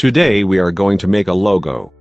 Today we are going to make a logo.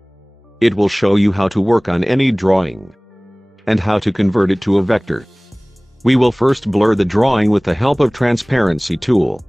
It will show you how to work on any drawing and how to convert it to a vector. We will first blur the drawing with the help of transparency tool.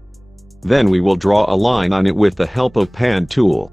Then we will draw a line on it with the help of pan tool.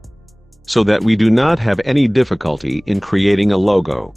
So that we do not have any difficulty in creating a logo.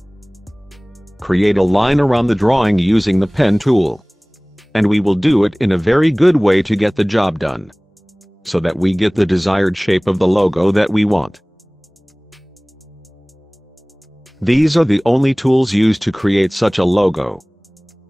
Create a line around the drawing using the pen tool. And we will do it in a very good way to get the job done. So that we get the desired shape of the logo that we want. These are the only tools used to create such a logo.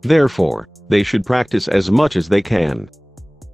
Therefore, they should practice as much as they can.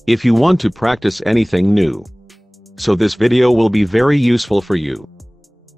If you want to practice anything new. So this video will be very useful for you.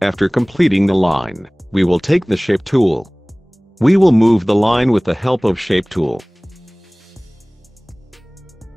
After completing the line, we will take the shape tool. We will move the line with the help of shape tool.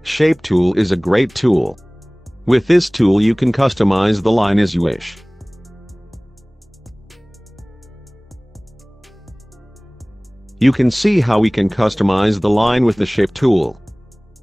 Shape tool is a great tool. With this tool you can customize the line as you wish. You can see how we can customize the line with the shape tool.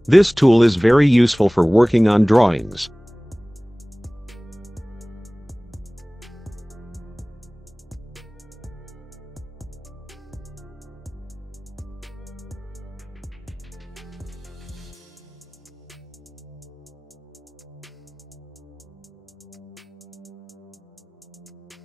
This tool is very useful for working on drawings.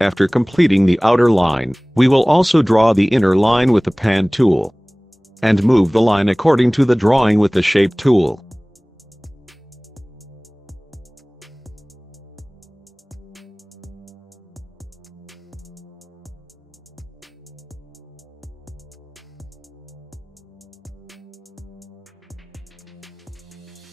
After completing the outer line, we will also draw the inner line with the pan tool. And move the line according to the drawing with the shape tool.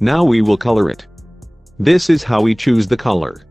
Now we will color it. This is how we choose the color.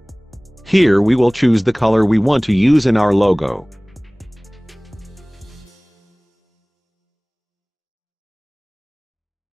Here we will choose the color we want to use in our logo.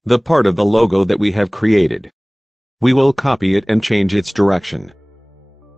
The part of the logo that we have created. We will copy it and change its direction.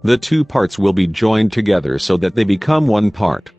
The two parts will be joined together so that they become one part.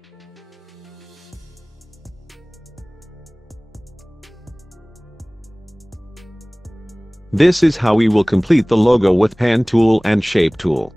This is how we will complete the logo with Pan tool and Shape tool.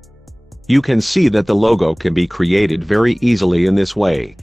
You can see that the logo can be created very easily in this way.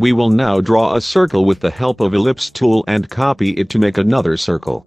We will now draw a circle with the help of ellipse tool and copy it to make another circle.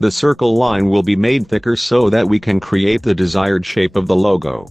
The circle line will be made thicker so that we can create the desired shape of the logo.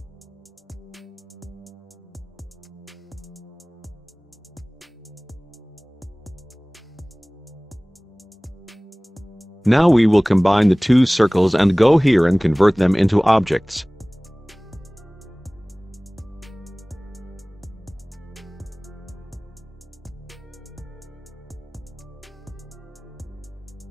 Now we will combine the two circles and go here and convert them into objects.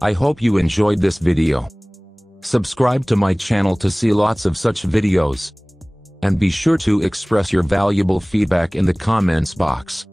I hope you enjoyed this video. Subscribe to my channel to see lots of such videos. And be sure to express your valuable feedback in the comments box.